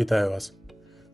Вітаю вас!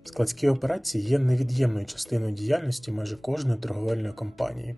Складські операції є невід'ємною частиною діяльності майже кожної торговельної компанії.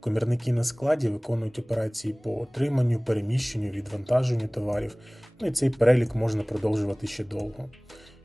Комірники на складі виконують операції по отриманню, переміщенню, відвантаженню товарів, ну і цей перелік можна продовжувати ще довго.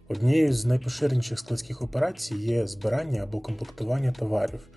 Однією з найпоширеніших складських операцій є збирання або комплектування товарів.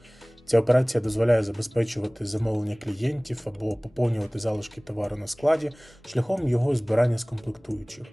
Ця операція дозволяє забезпечувати замовлення клієнтів або поповнювати залишки товару на складі шляхом його збирання з комплектуючих.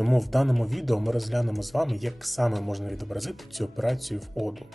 Тому в даному відео ми розглянемо з вами, як саме можна відобразити цю операцію в оду.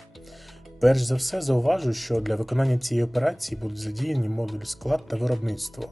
Перш за все, зауважу, що для виконання цієї операції будуть задіяні модуль склад та виробництво,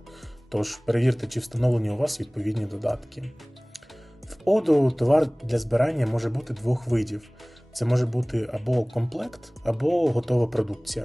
тож перевірте, чи встановлені у вас відповідні додатки. В оду товар для збирання може бути двох видів. Це може бути або комплект, або готова продукція.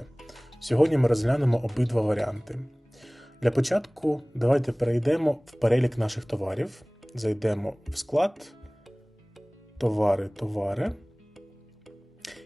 Сьогодні ми розглянемо обидва варіанти. Для початку давайте перейдемо в перелік наших товарів. Зайдемо в склад, товари, товари.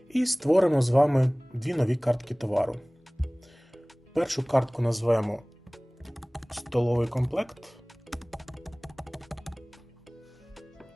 І створимо з вами дві нові картки товару. Першу картку назвемо столовий комплект.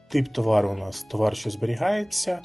Тип товару у нас товар, що зберігається.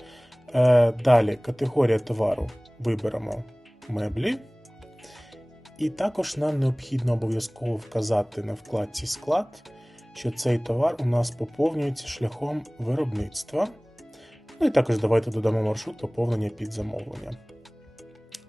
Е, Далі категорія товару виберемо меблі. І також нам необхідно обов'язково вказати на вкладці склад, що цей товар у нас поповнюється шляхом виробництва. Ну і також давайте додамо маршрут поповнення під замовлення.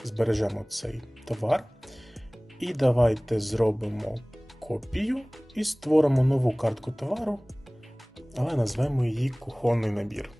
Збережемо цей товар. І давайте зробимо копію і створимо нову картку товару, але назвемо її кухонний набір.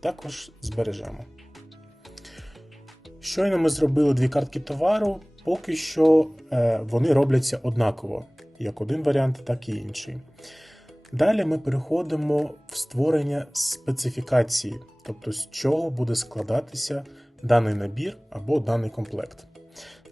Також збережемо. Щойно ми зробили дві картки товару, поки що е, вони робляться однаково, як один варіант, так і інший. Далі ми переходимо в створення специфікації, тобто з чого буде складатися даний набір або даний комплект.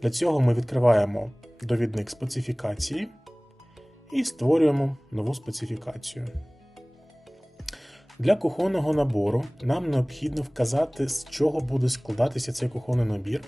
Для цього ми відкриваємо довідник специфікації і створюємо нову специфікацію. Для кухонного набору нам необхідно вказати, з чого буде складатися цей кухонний набір.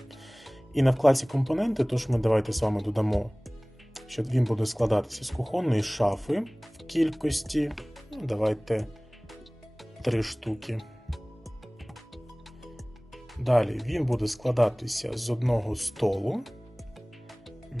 І на вкладці компоненти, тож ми давайте з вами додамо, що він буде складатися з кухонної шафи в кількості. Ну, давайте 3 штуки. Далі він буде складатися з одного столу.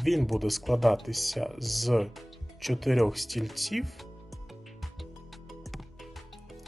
Він буде складатися з чотирьох стільців.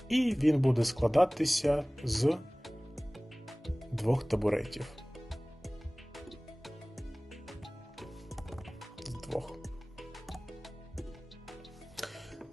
І він буде складатися з двох табуретів.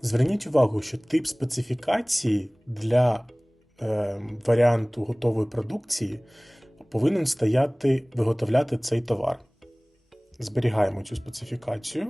Зверніть увагу, що тип специфікації для е, варіанту готової продукції повинен стояти виготовляти цей товар. Зберігаємо цю специфікацію.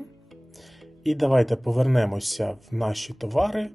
І давайте повернемося в наші товари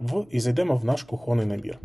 в, і зайдемо в наш кухонний набір.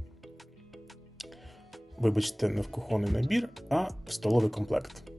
Вибачте, не в кухонний набір, а в столовий комплект.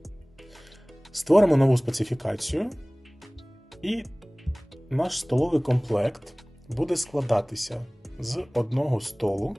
Створимо нову специфікацію, і наш столовий комплект буде складатися з одного столу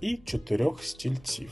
і чотирьох стільців.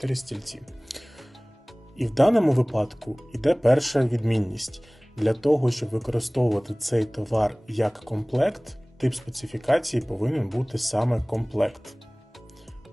4 стільці. І в даному випадку йде перша відмінність. Для того, щоб використовувати цей товар як комплект, тип специфікації повинен бути саме комплект.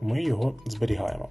Ми його зберігаємо.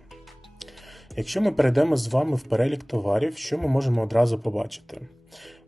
Якщо ми перейдемо з вами в перелік товарів, що ми можемо одразу побачити?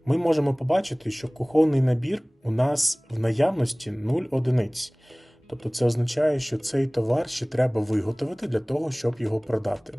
Ми можемо побачити, що кухонний набір у нас в наявності 0 одиниць. Тобто це означає, що цей товар ще треба виготовити для того, щоб його продати.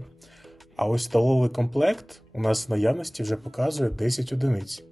А ось столовий комплект у нас в наявності вже показує 10 одиниць.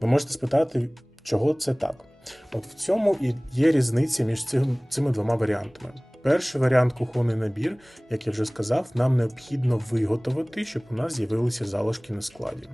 Ви можете спитати, чого це так? От в цьому і є різниця між цими двома варіантами. Перший варіант кухонний набір, як я вже сказав, нам необхідно виготовити, щоб у нас з'явилися залишки на складі.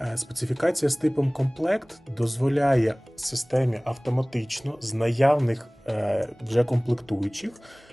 Е, специфікація з типом комплект дозволяє системі автоматично з наявних е, вже комплектуючих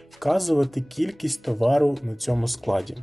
вказувати кількість товару на цьому складі.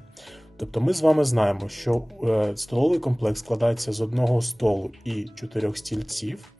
Тобто ми з вами знаємо, що е, столовий комплект складається з одного столу і чотирьох стільців.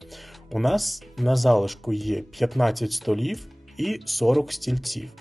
У нас на залишку є 15 столів і 40 стільців.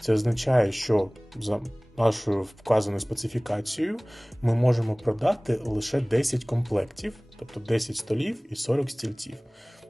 Це означає, що за нашою вказаною специфікацією ми можемо продати лише 10 комплектів, тобто 10 столів і 40 стільців.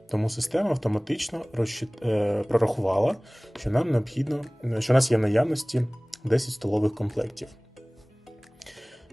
Тому система автоматично розчит... е, прорахувала, що нам необхідно, що у нас є в наявності 10 столових комплектів.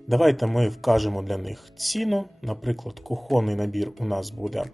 Давайте ми вкажемо для них ціну. Наприклад, кухонний набір у нас буде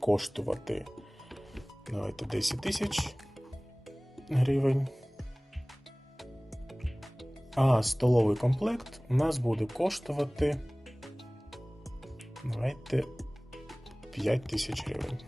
коштувати давайте 10 тисяч гривень. А столовий комплект у нас буде коштувати давайте 5 тисяч гривень.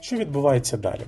Що відбувається далі?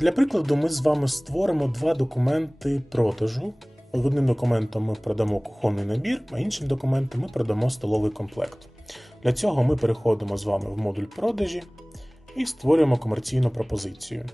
Для прикладу, ми з вами створимо два документи продажу. Одним документом ми продамо кухонний набір, а іншим документом ми продамо столовий комплект. Для цього ми переходимо з вами в модуль продажі і створюємо комерційну пропозицію.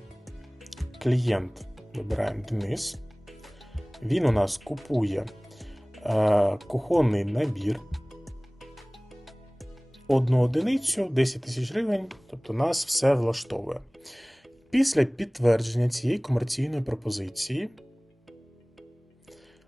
Клієнт вибираємо Денис. Він у нас купує е, кухонний набір. Одну одиницю 10 тисяч гривень, тобто нас все влаштовує. Після підтвердження цієї комерційної пропозиції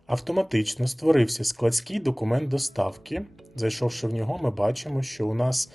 автоматично створився складський документ доставки. Зайшовши в нього, ми бачимо, що у нас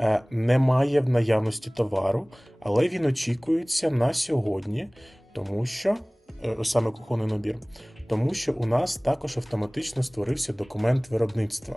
е, немає в наявності товару, але він очікується на сьогодні, тому що е, саме кухонний набір, тому що у нас також автоматично створився документ виробництва.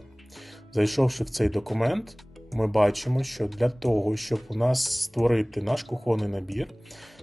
Зайшовши в цей документ, ми бачимо, що для того, щоб у нас створити наш кухонний набір,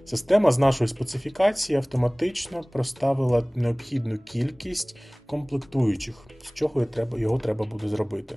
система з нашої специфікації автоматично проставила необхідну кількість комплектуючих, з чого його треба буде зробити.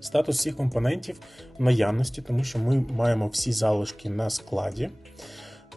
Статус всіх компонентів в наявності, тому що ми маємо всі залишки на складі.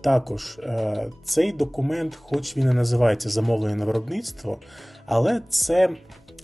Також е, цей документ, хоч він і називається замовлення на виробництво, але це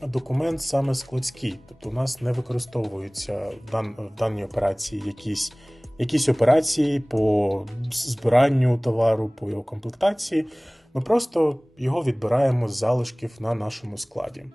документ саме складський, тобто у нас не використовуються в даній операції якісь якісь операції по збиранню товару, по його комплектації. Ми просто його відбираємо з залишків на нашому складі.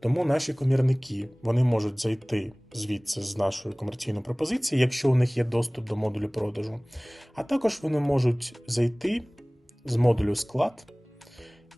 Тому наші комірники вони можуть зайти звідси з нашої комерційної пропозиції, якщо у них є доступ до модулю продажу. А також вони можуть зайти з модулю склад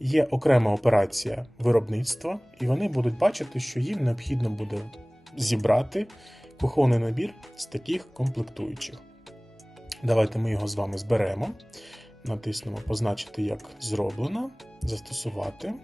є окрема операція виробництва, і вони будуть бачити, що їм необхідно буде зібрати кухонний набір з таких комплектуючих. Давайте ми його з вами зберемо. Натиснемо Позначити, як зроблено, застосувати.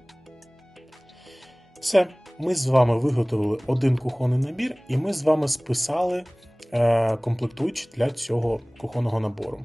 Все, ми з вами виготовили один кухонний набір, і ми з вами списали е, комплектуючі для цього кухонного набору.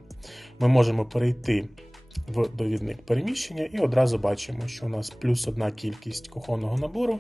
Ми можемо перейти в довідник переміщення, і одразу бачимо, що у нас плюс одна кількість кухонного набору,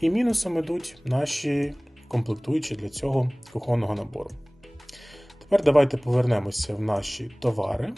і мінусом йдуть наші комплектуючі для цього кухонного набору. Тепер давайте повернемося в наші товари.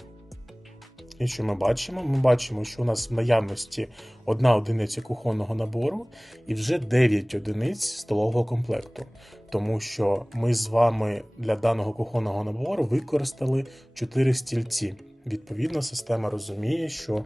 І що ми бачимо? Ми бачимо, що у нас в наявності одна одиниця кухонного набору і вже 9 одиниць столового комплекту. Тому що ми з вами для даного кухонного набору використали 4 стільці. Відповідно, система розуміє, що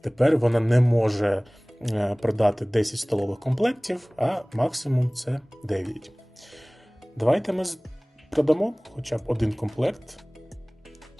тепер вона не може е, продати 10 столових комплектів, а максимум це 9. Давайте ми продамо хоча б один комплект,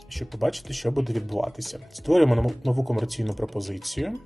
щоб побачити, що буде відбуватися. Створюємо нову комерційну пропозицію.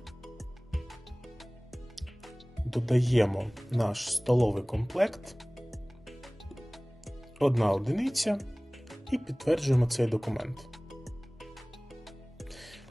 Додаємо наш столовий комплект, одна одиниця, і підтверджуємо цей документ.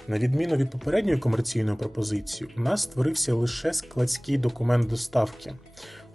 На відміну від попередньої комерційної пропозиції, у нас створився лише складський документ доставки.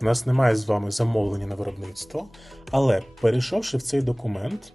У нас немає з вами замовлення на виробництво, але перейшовши в цей документ,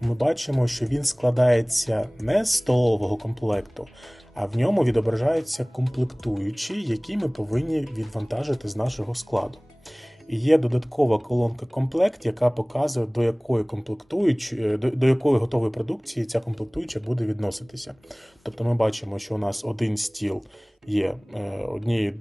ми бачимо, що він складається не з столового комплекту, а в ньому відображаються комплектуючі, які ми повинні відвантажити з нашого складу. Є додаткова колонка комплект, яка показує, до якої комплектуючої, до, до якої готової продукції ця комплектуюча буде відноситися. Тобто ми бачимо, що у нас один стіл є е, однією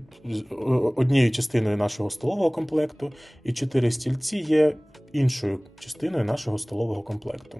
однією частиною нашого столового комплекту, і чотири стільці є іншою частиною нашого столового комплекту.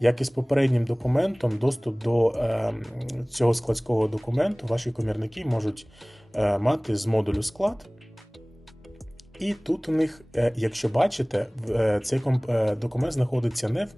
Як і з попереднім документом, доступ до е, цього складського документу ваші комірники можуть е, мати з модулю склад. І тут у них, е, якщо бачите, е, цей е, документ знаходиться не в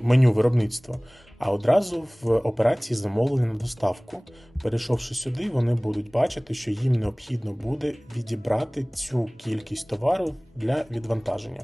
меню виробництва, а одразу в операції замовлення на доставку. Перейшовши сюди, вони будуть бачити, що їм необхідно буде відібрати цю кількість товару для відвантаження.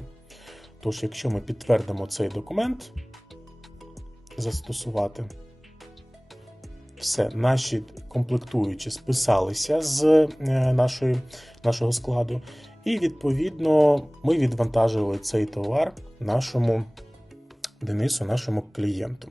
Тож, якщо ми підтвердимо цей документ, застосувати, все, наші комплектуючі списалися з е, нашої, нашого складу, і відповідно ми відвантажили цей товар нашому Денису, нашому клієнту.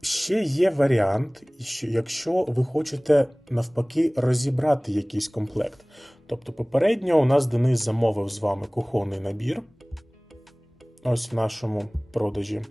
Ще є варіант, що якщо ви хочете навпаки розібрати якийсь комплект. Тобто, попередньо у нас Денис замовив з вами кухонний набір. Ось в нашому продажі.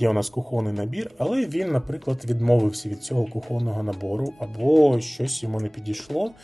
Є у нас кухонний набір, але він, наприклад, відмовився від цього кухонного набору, або щось йому не підійшло.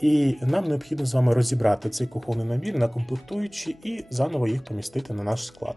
І нам необхідно з вами розібрати цей кухонний набір на комплектуючі і заново їх помістити на наш склад.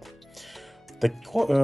Е,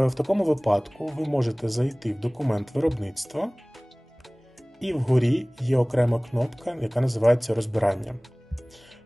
в такому випадку ви можете зайти в документ виробництва, і вгорі є окрема кнопка, яка називається розбирання.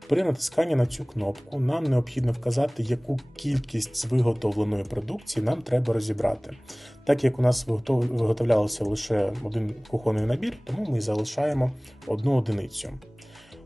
При натисканні на цю кнопку нам необхідно вказати, яку кількість з виготовленої продукції нам треба розібрати. Так як у нас виготов- виготовлялося лише один кухонний набір, тому ми залишаємо одну одиницю.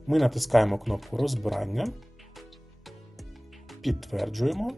Ми натискаємо кнопку розбирання, підтверджуємо.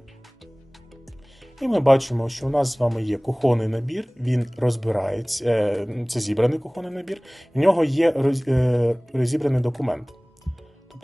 І ми бачимо, що у нас з вами є кухонний набір, він розбирається, е, це зібраний кухонний набір, в нього є е, розібраний документ.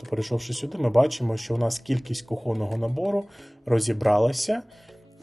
Тобто, перейшовши сюди, ми бачимо, що у нас кількість кухонного набору розібралася.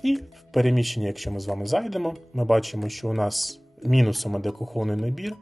І в переміщенні, якщо ми з вами зайдемо, ми бачимо, що у нас мінусом іде кухонний набір,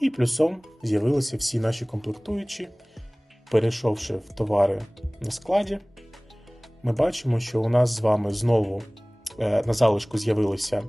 і плюсом з'явилися всі наші комплектуючі. Перейшовши в товари на складі, ми бачимо, що у нас з вами знову е, на залишку з'явилося е,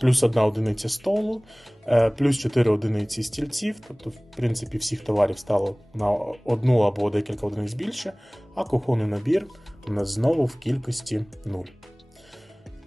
плюс одна одиниця столу, е, плюс 4 одиниці стільців, тобто, в принципі, всіх товарів стало на одну або декілька одиниць більше, а кухонний набір у нас знову в кількості 0.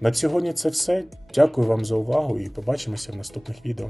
На сьогодні це все. Дякую вам за увагу і побачимося в наступних відео.